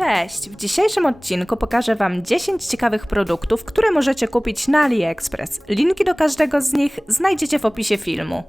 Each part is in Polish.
Cześć! W dzisiejszym odcinku pokażę Wam 10 ciekawych produktów, które możecie kupić na AliExpress. Linki do każdego z nich znajdziecie w opisie filmu.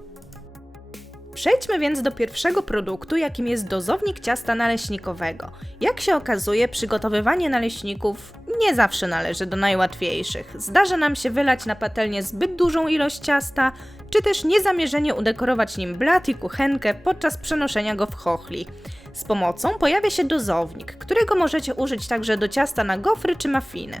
Przejdźmy więc do pierwszego produktu, jakim jest dozownik ciasta naleśnikowego. Jak się okazuje, przygotowywanie naleśników nie zawsze należy do najłatwiejszych. Zdarza nam się wylać na patelnię zbyt dużą ilość ciasta, czy też niezamierzenie udekorować nim blat i kuchenkę podczas przenoszenia go w chochli. Z pomocą pojawia się dozownik, którego możecie użyć także do ciasta na gofry czy mafiny.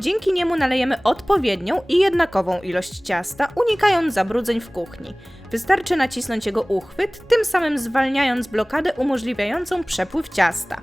Dzięki niemu nalejemy odpowiednią i jednakową ilość ciasta, unikając zabrudzeń w kuchni. Wystarczy nacisnąć jego uchwyt, tym samym zwalniając blokadę umożliwiającą przepływ ciasta.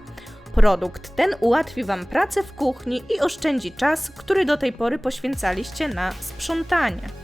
Produkt ten ułatwi Wam pracę w kuchni i oszczędzi czas, który do tej pory poświęcaliście na sprzątanie.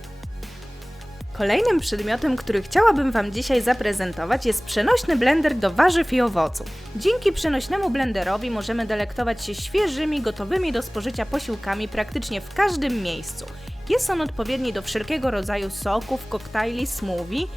Kolejnym przedmiotem, który chciałabym Wam dzisiaj zaprezentować jest przenośny blender do warzyw i owoców. Dzięki przenośnemu blenderowi możemy delektować się świeżymi, gotowymi do spożycia posiłkami praktycznie w każdym miejscu. Jest on odpowiedni do wszelkiego rodzaju soków, koktajli, smoothie,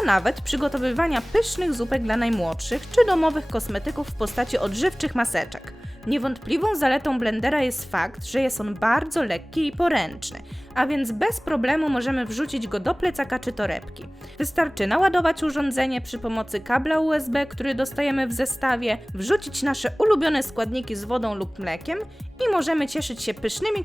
a nawet przygotowywania pysznych zupek dla najmłodszych czy domowych kosmetyków w postaci odżywczych maseczek. Niewątpliwą zaletą blendera jest fakt, że jest on bardzo lekki i poręczny, a więc bez problemu możemy wrzucić go do plecaka czy torebki. Wystarczy naładować urządzenie przy pomocy kabla USB, który dostajemy w zestawie, wrzucić nasze ulubione składniki z wodą lub mlekiem i możemy cieszyć się pysznymi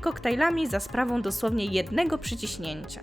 koktajlami za sprawą dosłownie jednego przyciśnięcia.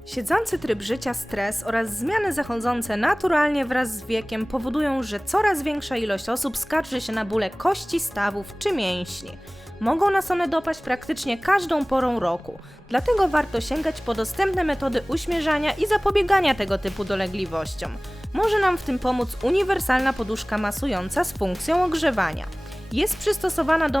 Siedzący tryb życia, stres oraz zmiany zachodzące naturalnie wraz z wiekiem powodują, że coraz większa ilość osób skarży się na bóle kości, stawów czy mięśni. Mogą nas one dopaść praktycznie każdą porą roku, dlatego warto sięgać po dostępne metody uśmierzania i zapobiegania tego typu dolegliwościom. Może nam w tym pomóc uniwersalna poduszka masująca z funkcją ogrzewania. Jest przystosowana do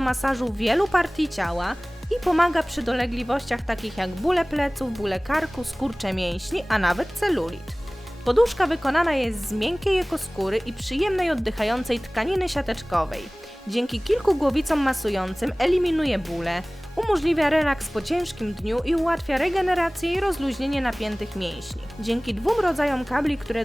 masażu wielu partii ciała, i pomaga przy dolegliwościach takich jak bóle pleców, bóle karku, skurcze mięśni, a nawet celulit. Poduszka wykonana jest z miękkiej ekoskóry i przyjemnej oddychającej tkaniny siateczkowej. Dzięki kilku głowicom masującym eliminuje bóle, umożliwia relaks po ciężkim dniu i ułatwia regenerację i rozluźnienie napiętych mięśni. Dzięki dwóm rodzajom kabli, które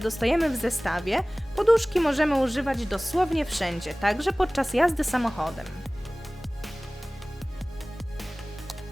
dostajemy w zestawie, poduszki możemy używać dosłownie wszędzie, także podczas jazdy samochodem.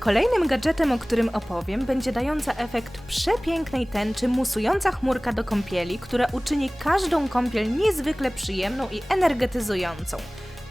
Kolejnym gadżetem, o którym opowiem, będzie dająca efekt przepięknej tęczy musująca chmurka do kąpieli, która uczyni każdą kąpiel niezwykle przyjemną i energetyzującą.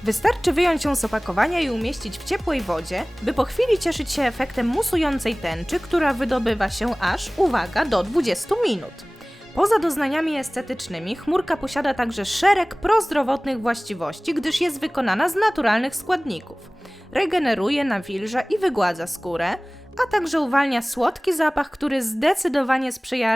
Wystarczy wyjąć ją z opakowania i umieścić w ciepłej wodzie, by po chwili cieszyć się efektem musującej tęczy, która wydobywa się aż, uwaga, do 20 minut. Poza doznaniami estetycznymi, chmurka posiada także szereg prozdrowotnych właściwości, gdyż jest wykonana z naturalnych składników. Regeneruje, nawilża i wygładza skórę, a także uwalnia słodki zapach, który zdecydowanie sprzyja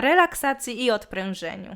relaksacji i odprężeniu.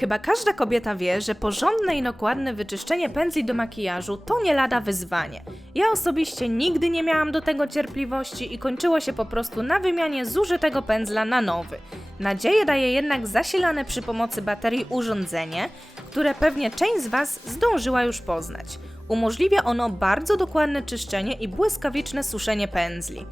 Chyba każda kobieta wie, że porządne i dokładne wyczyszczenie pędzli do makijażu to nie lada wyzwanie. Ja osobiście nigdy nie miałam do tego cierpliwości i kończyło się po prostu na wymianie zużytego pędzla na nowy. Nadzieję daje jednak zasilane przy pomocy baterii urządzenie, które pewnie część z Was zdążyła już poznać. Umożliwia ono bardzo dokładne czyszczenie i błyskawiczne suszenie pędzli.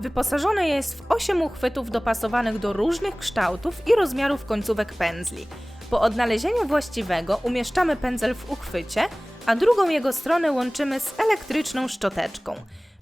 Wyposażone jest w 8 uchwytów dopasowanych do różnych kształtów i rozmiarów końcówek pędzli. Po odnalezieniu właściwego umieszczamy pędzel w uchwycie, a drugą jego stronę łączymy z elektryczną szczoteczką.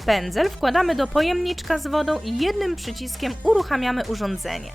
Pędzel wkładamy do pojemniczka z wodą i jednym przyciskiem uruchamiamy urządzenie.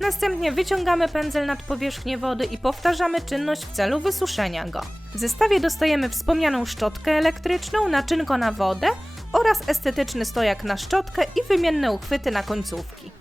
Następnie wyciągamy pędzel nad powierzchnię wody i powtarzamy czynność w celu wysuszenia go. W zestawie dostajemy wspomnianą szczotkę elektryczną, naczynko na wodę oraz estetyczny stojak na szczotkę i wymienne uchwyty na końcówki.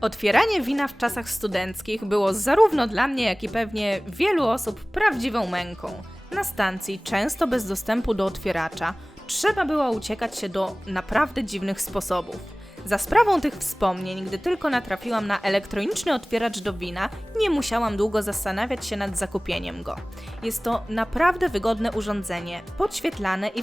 Otwieranie wina w czasach studenckich było zarówno dla mnie, jak i pewnie wielu osób prawdziwą męką. Na stacji, często bez dostępu do otwieracza, trzeba było uciekać się do naprawdę dziwnych sposobów. Za sprawą tych wspomnień, gdy tylko natrafiłam na elektroniczny otwieracz do wina, nie musiałam długo zastanawiać się nad zakupieniem go. Jest to naprawdę wygodne urządzenie, podświetlane i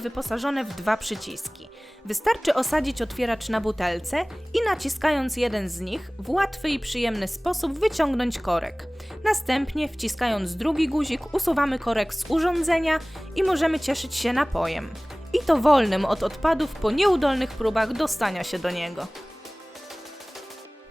wyposażone w dwa przyciski. Wystarczy osadzić otwieracz na butelce i naciskając jeden z nich, w łatwy i przyjemny sposób wyciągnąć korek. Następnie, wciskając drugi guzik, usuwamy korek z urządzenia i możemy cieszyć się napojem i to wolnym od odpadów po nieudolnych próbach dostania się do niego.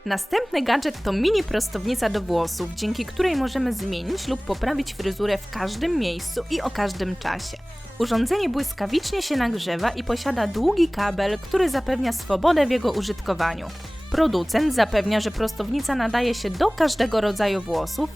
Następny gadżet to mini prostownica do włosów, dzięki której możemy zmienić lub poprawić fryzurę w każdym miejscu i o każdym czasie. Urządzenie błyskawicznie się nagrzewa i posiada długi kabel, który zapewnia swobodę w jego użytkowaniu. Producent zapewnia, że prostownica nadaje się do każdego rodzaju włosów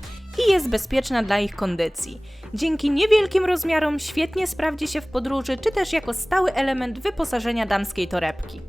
i jest bezpieczna dla ich kondycji. Dzięki niewielkim rozmiarom świetnie sprawdzi się w podróży, czy też jako stały element wyposażenia damskiej torebki.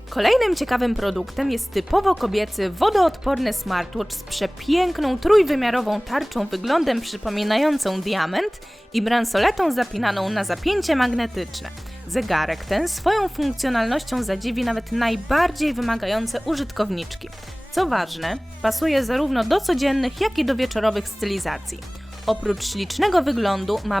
Kolejnym ciekawym produktem jest typowo kobiecy wodoodporny smartwatch z przepiękną trójwymiarową tarczą wyglądem przypominającą diament i bransoletą zapinaną na zapięcie magnetyczne. Zegarek ten swoją funkcjonalnością zadziwi nawet najbardziej wymagające użytkowniczki. Co ważne, pasuje zarówno do codziennych, jak i do wieczorowych stylizacji. Oprócz ślicznego wyglądu ma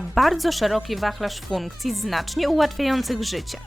bardzo szeroki wachlarz funkcji znacznie ułatwiających życie.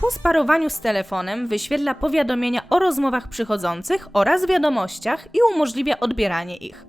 Po sparowaniu z telefonem wyświetla powiadomienia o rozmowach przychodzących oraz wiadomościach i umożliwia odbieranie ich.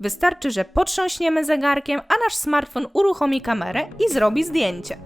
Wystarczy, że potrząśniemy zegarkiem, a nasz smartfon uruchomi kamerę i zrobi zdjęcie.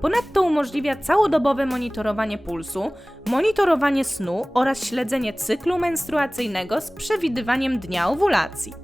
Ponadto umożliwia całodobowe monitorowanie pulsu, monitorowanie snu oraz śledzenie cyklu menstruacyjnego z przewidywaniem dnia owulacji.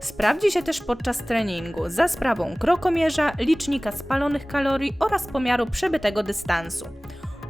Sprawdzi się też podczas treningu za sprawą krokomierza, licznika spalonych kalorii oraz pomiaru przebytego dystansu.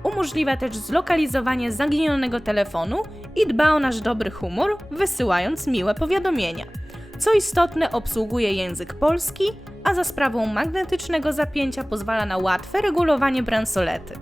Umożliwia też zlokalizowanie zaginionego telefonu i dba o nasz dobry humor, wysyłając miłe powiadomienia. Co istotne, obsługuje język polski, a za sprawą magnetycznego zapięcia pozwala na łatwe regulowanie bransolety.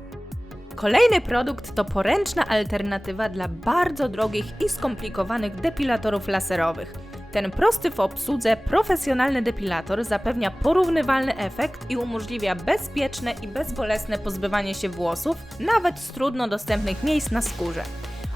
Kolejny produkt to poręczna alternatywa dla bardzo drogich i skomplikowanych depilatorów laserowych. Ten prosty w obsłudze profesjonalny depilator zapewnia porównywalny efekt i umożliwia bezpieczne i bezbolesne pozbywanie się włosów, nawet z trudno dostępnych miejsc na skórze.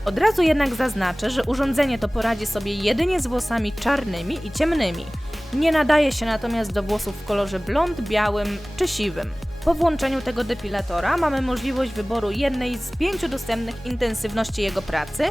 Od razu jednak zaznaczę, że urządzenie to poradzi sobie jedynie z włosami czarnymi i ciemnymi. Nie nadaje się natomiast do włosów w kolorze blond, białym czy siwym. Po włączeniu tego depilatora mamy możliwość wyboru jednej z pięciu dostępnych intensywności jego pracy,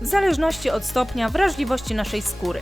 w zależności od stopnia wrażliwości naszej skóry.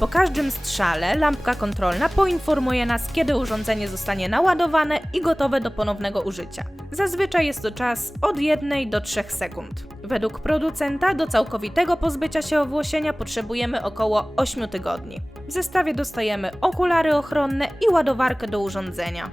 Po każdym strzale lampka kontrolna poinformuje nas, kiedy urządzenie zostanie naładowane i gotowe do ponownego użycia. Zazwyczaj jest to czas od 1 do 3 sekund. Według producenta do całkowitego pozbycia się owłosienia potrzebujemy około 8 tygodni. W zestawie dostajemy okulary ochronne i ładowarkę do urządzenia.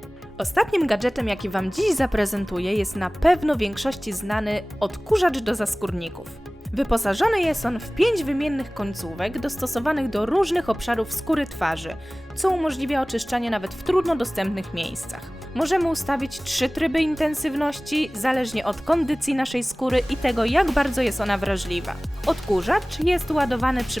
Ostatnim gadżetem, jaki Wam dziś zaprezentuję, jest na pewno większości znany odkurzacz do zaskórników. Wyposażony jest on w pięć wymiennych końcówek dostosowanych do różnych obszarów skóry twarzy, co umożliwia oczyszczanie nawet w trudno dostępnych miejscach. Możemy ustawić trzy tryby intensywności, zależnie od kondycji naszej skóry i tego, jak bardzo jest ona wrażliwa. Odkurzacz jest ładowany przy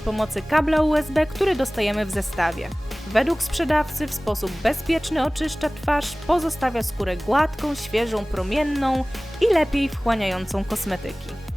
pomocy kabla USB, który dostajemy w zestawie. Według sprzedawcy w sposób bezpieczny oczyszcza twarz, pozostawia skórę gładką, świeżą, promienną i lepiej wchłaniającą kosmetyki.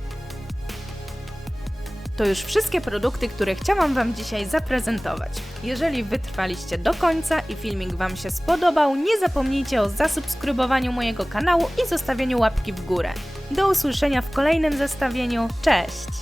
To już wszystkie produkty, które chciałam Wam dzisiaj zaprezentować. Jeżeli wytrwaliście do końca i filmik Wam się spodobał, nie zapomnijcie o zasubskrybowaniu mojego kanału i zostawieniu łapki w górę. Do usłyszenia w kolejnym zestawieniu. Cześć!